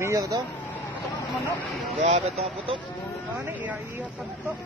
ini to? Putok manok. Grabe to nga putok. Ano, ya iya betul.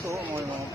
tuh mau mau yung mga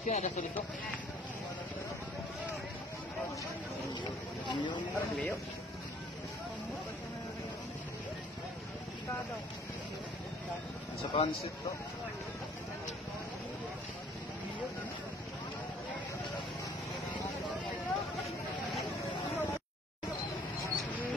siapa ada sulit kok. Likod? Leo. Sa transit to.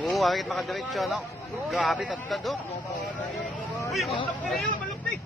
Oo, oh, akit makadiretso, ano? Grabe, tatad, oh. Uy, malupit na yun, malupit!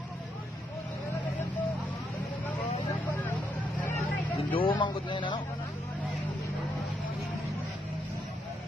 Medyo manggod ngayon, ano?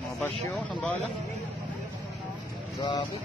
Mga basyo, sambala. Grabe.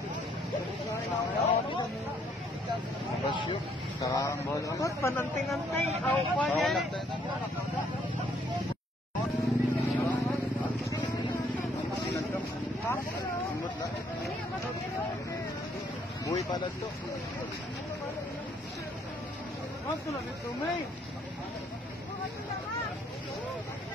Mga basyo. Saka ang bala. Ba't panantay-antay? Aw pa niya Bawal eh. lang tayo. Ha? Simot lang. Buhay pala to.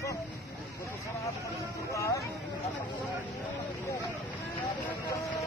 Thank you.